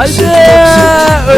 Haydi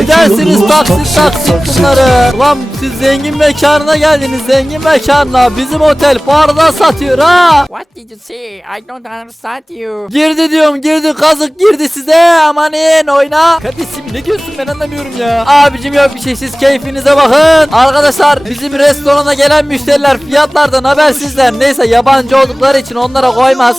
ödersiniz taksit taksit bunları. Ulan siz zengin mekanına geldiniz zengin mekanına. Bizim otel parada satıyor ha. What did you say? I don't understand you. Girdi diyorum girdi kazık girdi size amanin oyna. Kardeşim ne diyorsun ben anlamıyorum ya. Abicim yok bir şey siz keyfinize bakın. Arkadaşlar bizim restorana gelen müşteriler fiyatlardan habersizler. Neyse yabancı oldukları için onlara koymaz.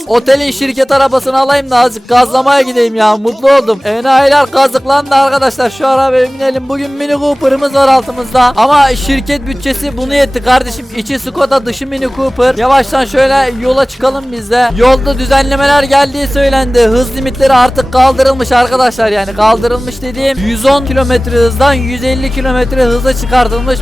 Otelin şirket arabasını alayım da azıcık gazlamaya gideyim ya mutlu oldum. Enayiler kazıklandı arkadaşlar şu arabaya binelim. Bugün Mini Cooper'ımız var altımızda. Ama şirket bütçesi bunu yetti kardeşim. İçi Skoda dışı Mini Cooper. Yavaştan şöyle yola çıkalım biz de. Yolda düzenlemeler geldiği söylendi. Hız limitleri artık kaldırılmış arkadaşlar yani kaldırılmış dediğim 110 kilometre hızdan 150 kilometre hıza çıkartılmış.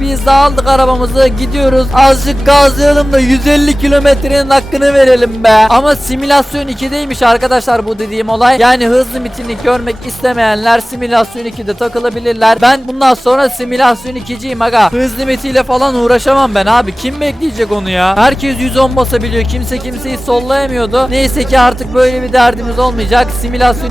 Biz de aldık arabamızı gidiyoruz. Azıcık gazlayalım da 150 kilometrenin hakkını verelim be. Ama simülasyon 2'deymiş arkadaşlar bu dediğim olay. Yani hız limitini görmek istemeyenler simülasyon 2'de takılabilirler. Ben bundan sonra simülasyon 2'ciyim aga. Hız limitiyle falan uğraşamam ben abi. Kim bekleyecek onu ya? Herkes 110 basabiliyor. Kimse kimseyi sollayamıyordu. Neyse ki artık böyle bir derdimiz olmayacak. Simülasyon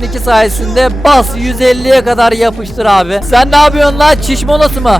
2 sayesinde bas 150'ye kadar yapıştır abi. Sen ne yapıyorsun lan? Çiş molası mı?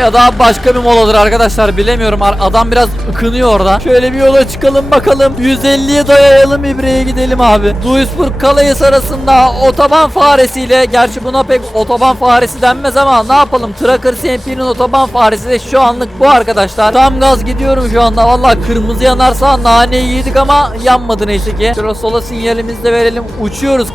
ya da başka bir moladır arkadaşlar bilemiyorum. Adam biraz ıkınıyor orada. Şöyle bir yola çıkalım bakalım. 150'ye dayayalım İbre'ye gidelim abi. Duisburg Kalayız arasında otoban faresiyle gerçi buna pek otoban faresi denmez ama ne yapalım? Tracker CMP'nin otoban faresi de şu anlık bu arkadaşlar. Tam gaz gidiyorum şu anda. Vallahi kırmızı yanarsa naneyi yedik ama yanmadı neyse ki. Şöyle sola sinyalimizi de verelim. Uçuyoruz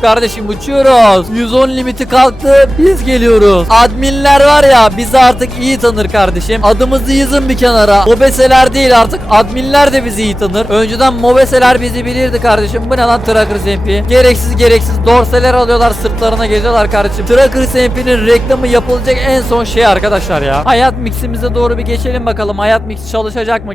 kardeşim uçuyoruz. 110 limiti kalktı. Biz geliyoruz. Adminler var ya bizi artık iyi tanır kardeşim. Adımızı yazın bir kenara. Mobeseler değil artık. Adminler de bizi iyi tanır. Önceden mobeseler bizi bilirdi kardeşim. Bu ne lan Tracker SMP? Gereksiz gereksiz dorseler alıyorlar sırtlarına geziyorlar kardeşim. Tracker SMP'nin reklamı yapılacak en son şey arkadaşlar ya. Hayat miximize doğru bir geçelim bakalım. Hayat mix çalışacak mı?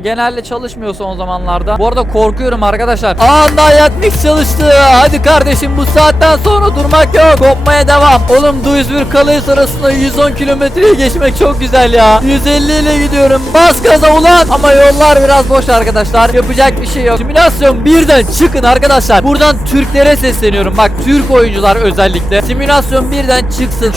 Genelde çalışmıyor son zamanlarda. Bu arada korkuyorum arkadaşlar. Anda hayat mix çalıştı. Hadi kardeşim bu saatten sonra durmak yok. Kopmaya devam. Oğlum Duisburg Calais arasında 110 kilometreyi geçmek çok güzel ya. 150 ile gidiyorum. Bas gaza ulan. Ama yollar biraz boş arkadaşlar. Yapacak bir şey yok. Simülasyon birden çıkın arkadaşlar. Buradan Türklere sesleniyorum. Bak Türk oyuncular özellikle. Simülasyon birden çıksın.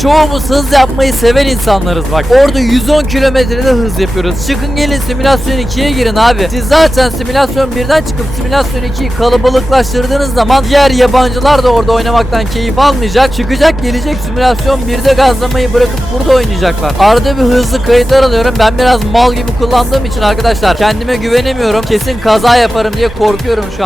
Çoğumuz hız yapmayı seven insanlarız bak. Orada 110 kilometrede hız yapıyoruz. Çıkın gelin simülasyon 2'ye girin abi. Siz zaten simülasyon birden çıkıp simülasyon 2'yi kalabalıklaştırdığınız zaman diğer yabancılar da orada oynamaktan keyif almayacak. Çıkacak gelecek simülasyon 1'de gazlamayı bırakıp burada oynayacaklar. Arada bir hızlı kayıtlar alıyorum. Ben biraz mal gibi kullandığım için arkadaşlar kendime güvenemiyorum. Kesin kaza yaparım diye korkuyorum şu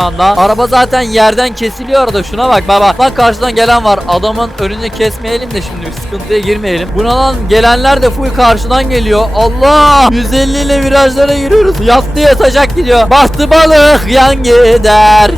anda. Araba zaten yerden kesiliyor da şuna bak baba. Lan karşıdan gelen var. Adamın önünü kesmeyelim de şimdi bir sıkıntıya girmeyelim. Buna gelenler de full karşıdan geliyor. Allah! 150 ile virajlara giriyoruz. Yattı yatacak gidiyor. Bahtı balık yan gider.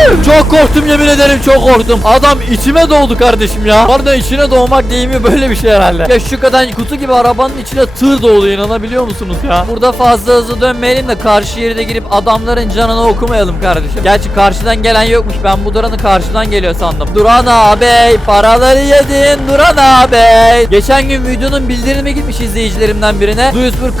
Çok korktum yemin ederim çok korktum. Adam içime doğdu kardeşim ya. Pardon içine doğmak deyimi böyle bir şey herhalde. Ya şu kadar kutu gibi arabanın içine tır doğdu inanabiliyor musunuz ya? Burada fazla hızlı dönmeyelim de karşı yerine girip adamların canını okumayalım kardeşim. Gerçi karşıdan gelen yokmuş. Ben bu Duran'ı karşıdan geliyor sandım. Duran ağabey paraları yedin Duran ağabey. Geçen gün videonun bildirimi gitmiş izleyicilerimden birine. Duisburg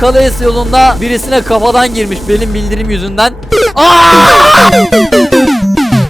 Calais yolunda birisine kafadan girmiş benim bildirim yüzünden.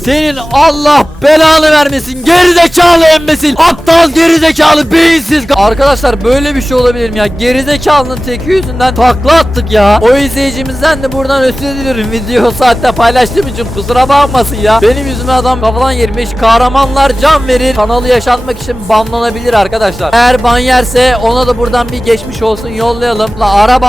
Senin Allah belanı vermesin. Gerizekalı emmesin. Aptal gerizekalı beyinsiz. Arkadaşlar böyle bir şey olabilir mi ya? Gerizekalının teki yüzünden takla attık ya. O izleyicimizden de buradan özür diliyorum. Video saatte paylaştığım için kusura bakmasın ya. Benim yüzüme adam kafadan girmiş. Kahramanlar can verir. Kanalı yaşatmak için banlanabilir arkadaşlar. Eğer ban yerse ona da buradan bir geçmiş olsun yollayalım. La araba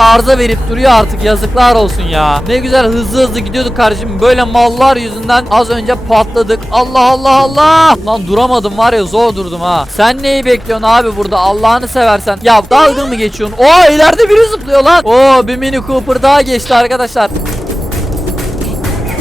arıza verip duruyor artık yazıklar olsun ya. Ne güzel hızlı hızlı gidiyorduk kardeşim. Böyle mallar yüzünden az önce patladık. Allah Allah Allah. Lan duramadım var ya zor durdum ha. Sen neyi bekliyorsun abi burada Allah'ını seversen. Ya dalga mı geçiyorsun? Oo ileride biri zıplıyor lan. Oo bir mini Cooper daha geçti arkadaşlar.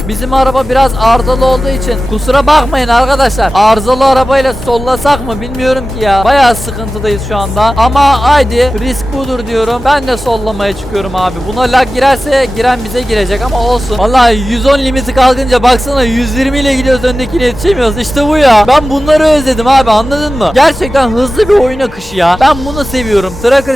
Bizim araba biraz arızalı olduğu için kusura bakmayın arkadaşlar. Arızalı arabayla sollasak mı bilmiyorum ki ya. Bayağı sıkıntıdayız şu anda. Ama haydi risk budur diyorum. Ben de sollamaya çıkıyorum abi. Buna lag girerse giren bize girecek ama olsun. Vallahi 110 limiti kalkınca baksana 120 ile gidiyoruz öndekine yetişemiyoruz. İşte bu ya. Ben bunları özledim abi anladın mı? Gerçekten hızlı bir oyun akışı ya. Ben bunu seviyorum. Tracker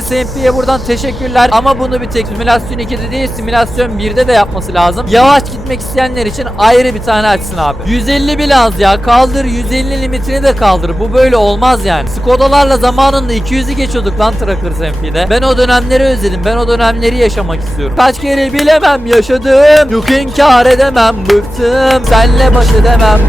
SMP'ye buradan teşekkürler. Ama bunu bir tek simülasyon 2'de değil simülasyon 1'de de yapması lazım. Yavaş gitmek isteyenler isteyenler için ayrı bir tane açsın abi. 150 bilans ya kaldır 150 limitini de kaldır. Bu böyle olmaz yani. Skodalarla zamanında 200'ü geçiyorduk lan Trackers MP'de. Ben o dönemleri özledim. Ben o dönemleri yaşamak istiyorum. Kaç kere bilemem yaşadım. Yok inkar edemem bıktım. Senle baş edemem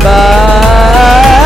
ben.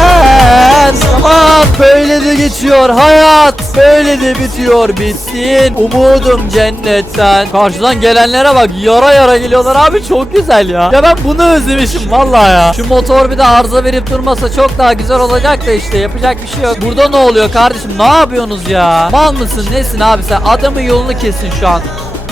Tamam böyle de geçiyor hayat. Böyle de bitiyor bitsin. Umudum cennetten. Karşıdan gelenlere bak yara yara geliyorlar abi çok güzel ya. Ya ben bunu özlemişim vallahi ya. Şu motor bir de arıza verip durmasa çok daha güzel olacak da işte yapacak bir şey yok. Burada ne oluyor kardeşim ne yapıyorsunuz ya? Mal mısın nesin abi sen adamın yolunu kesin şu an.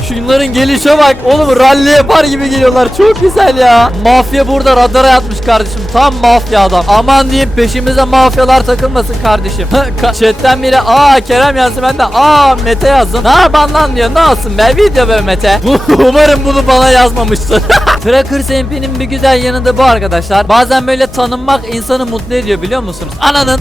Şunların gelişe bak. Oğlum ralli yapar gibi geliyorlar. Çok güzel ya. Mafya burada radara yatmış kardeşim. Tam mafya adam. Aman diyeyim peşimize mafyalar takılmasın kardeşim. Ka- Chatten biri aa Kerem yazdı ben de aa Mete yazdım Ne yapan lan? diyor. Ne olsun be video be Mete. Umarım bunu bana yazmamıştır. Trackers MP'nin bir güzel yanı da bu arkadaşlar. Bazen böyle tanınmak insanı mutlu ediyor biliyor musunuz? Ananın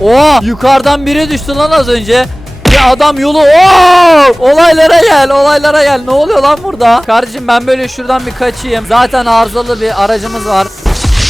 Oo yukarıdan biri düştü lan az önce. Bir adam yolu Oo! Olaylara gel, olaylara gel. Ne oluyor lan burada? Kardeşim ben böyle şuradan bir kaçayım. Zaten arızalı bir aracımız var.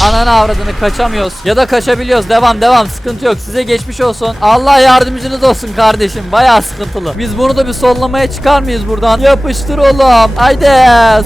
Ananı avradını kaçamıyoruz. Ya da kaçabiliyoruz. Devam devam. Sıkıntı yok. Size geçmiş olsun. Allah yardımcınız olsun kardeşim. Bayağı sıkıntılı. Biz bunu da bir sollamaya çıkar mıyız buradan? Yapıştır oğlum. Haydi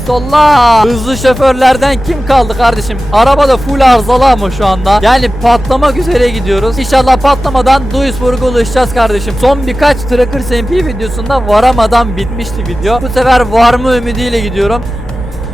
solla. Hızlı şoförlerden kim kaldı kardeşim? Araba da full arızalı ama şu anda. Yani patlamak üzere gidiyoruz. İnşallah patlamadan Duisburg'a ulaşacağız kardeşim. Son birkaç Trackers MP videosunda varamadan bitmişti video. Bu sefer var mı ümidiyle gidiyorum.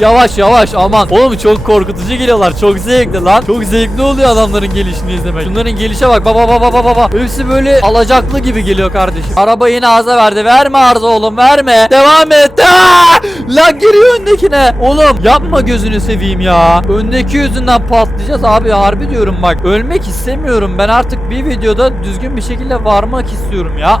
Yavaş yavaş aman. Oğlum çok korkutucu geliyorlar. Çok zevkli lan. Çok zevkli oluyor adamların gelişini izlemek. Şunların gelişe bak. Baba baba baba baba. Hepsi böyle alacaklı gibi geliyor kardeşim. Araba yine arıza verdi. Verme arıza oğlum verme. Devam et. Aa! Lan giriyor öndekine. Oğlum yapma gözünü seveyim ya. Öndeki yüzünden patlayacağız abi. Harbi diyorum bak. Ölmek istemiyorum. Ben artık bir videoda düzgün bir şekilde varmak istiyorum ya.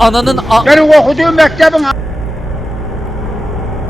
Ananın a- Benim okuduğum mektebin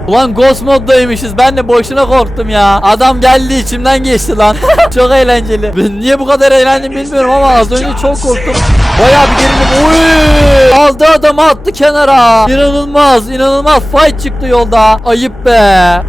Ulan Ghost moddaymışız. Ben de boşuna korktum ya. Adam geldi içimden geçti lan. çok eğlenceli. Ben niye bu kadar eğlendim bilmiyorum ama az önce çok korktum. Bayağı bir gerildim. Oy! Aldı adamı attı kenara. İnanılmaz, inanılmaz fight çıktı yolda. Ayıp be.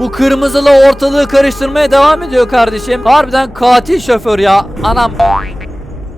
Bu kırmızılı ortalığı karıştırmaya devam ediyor kardeşim. Harbiden katil şoför ya. Anam.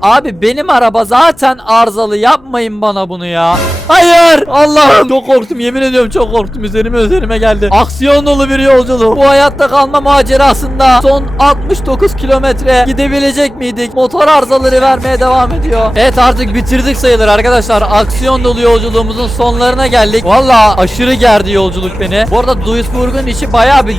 Abi benim araba zaten arızalı yapmayın bana bunu ya. Hayır Allah'ım çok korktum yemin ediyorum çok korktum üzerime üzerime geldi. Aksiyon dolu bir yolculuk. Bu hayatta kalma macerasında son 69 kilometre gidebilecek miydik? Motor arızaları vermeye devam ediyor. Evet artık bitirdik sayılır arkadaşlar. Aksiyon dolu yolculuğumuzun sonlarına geldik. Valla aşırı gerdi yolculuk beni. Bu arada Duisburg'un içi bayağı bir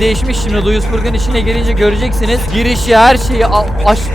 değişmiş şimdi. Duisburg'un içine gelince göreceksiniz. Girişi her şeyi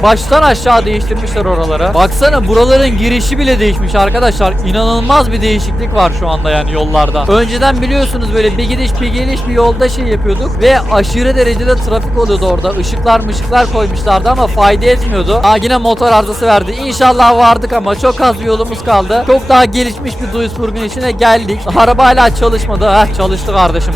baştan aşağı değiştirmişler oraları. Baksana buraların girişi bile değişmiş arkadaşlar. İnanılmaz bir değişiklik var şu anda yani yollarda. Önceden biliyorsunuz böyle bir gidiş bir geliş bir yolda şey yapıyorduk ve aşırı derecede trafik oluyordu orada. Işıklar mışıklar koymuşlardı ama fayda etmiyordu. Aa yine motor arızası verdi. İnşallah vardık ama çok az bir yolumuz kaldı. Çok daha gelişmiş bir Duisburg'un içine geldik. Araba hala çalışmadı. Heh çalıştı kardeşim.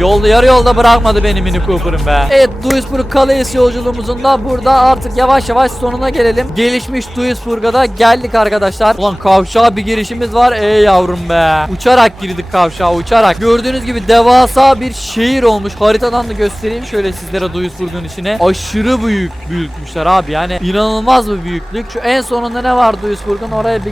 Yolda yarı yolda bırakmadı beni Mini Cooper'ım be. Evet Duisburg Calais yolculuğumuzun da burada artık yavaş yavaş sonuna gelelim. Gelişmiş Duisburg'a da geldik arkadaşlar. Ulan kavşağa bir girişimiz var. Ey yavrum be. Uçarak girdik kavşağa uçarak. Gördüğünüz gibi devasa bir şehir olmuş. Haritadan da göstereyim şöyle sizlere Duisburg'un içine. Aşırı büyük büyütmüşler abi. Yani inanılmaz bir büyüklük. Şu en sonunda ne var Duisburg'un oraya bir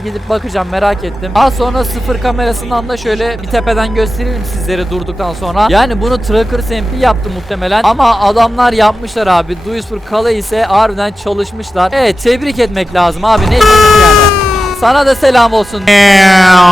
gidip bakacağım merak ettim. Az sonra sıfır kamerasından da şöyle bir tepeden gösterelim sizlere durduktan sonra. Yani bunu Trackers MP yaptı muhtemelen. Ama adamlar yapmışlar abi. Duisburg Calais ise harbiden çalışmışlar. Evet tebrik etmek lazım abi. Ne diyeyim yani. Sana da selam olsun.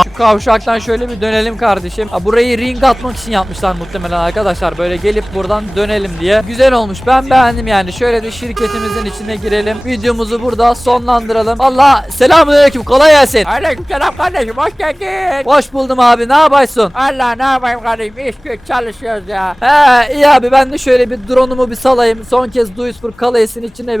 Şu kavşaktan şöyle bir dönelim kardeşim. Ha, burayı ring atmak için yapmışlar muhtemelen arkadaşlar. Böyle gelip buradan dönelim diye. Güzel olmuş. Ben beğendim yani. Şöyle de şirketimizin içine girelim. Videomuzu burada sonlandıralım. Allah selamünaleyküm. Kolay gelsin. Aleykümselam kardeşim hoş geldin. Hoş buldum abi. Ne yapıyorsun? Allah ne yapayım kardeşim iş güç çalışıyoruz ya. He iyi abi ben de şöyle bir drone'umu bir salayım. Son kez Duisburg Calais'in içine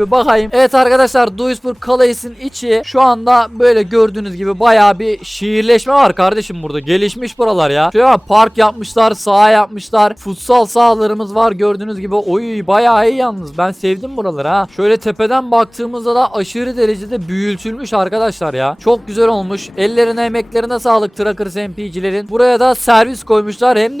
bir bakayım. Evet arkadaşlar Duisburg Calais'in içi şu anda böyle gördüğünüz gibi bayağı bir şehirleşme var kardeşim burada. Gelişmiş buralar ya. Şöyle park yapmışlar, saha yapmışlar. Futsal sahalarımız var gördüğünüz gibi. Oy bayağı iyi yalnız. Ben sevdim buraları ha. Şöyle tepeden baktığımızda da aşırı derecede büyütülmüş arkadaşlar ya. Çok güzel olmuş. Ellerine emeklerine sağlık Trackers MP'cilerin. Buraya da servis koymuşlar hem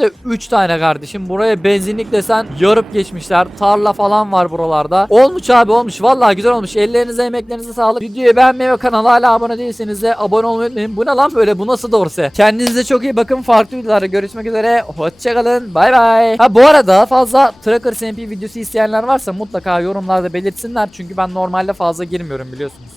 de 3 tane kardeşim. Buraya benzinlik desen yarıp geçmişler. Tarla falan var buralarda. Olmuş abi olmuş. Vallahi güzel olmuş. Ellerinize emeklerinize sağlık. Videoyu beğenmeyi ve kanala hala abone değilseniz de abone olmayı unutmayın. Bu ne lan böyle? Bu nasıl dorse? Kendinize çok iyi bakın. Farklı videolarda görüşmek üzere. Hoşçakalın. Bay bay. Ha bu arada fazla Trackers MP videosu isteyenler varsa mutlaka yorumlarda belirtsinler. Çünkü ben normalde fazla girmiyorum biliyorsunuz.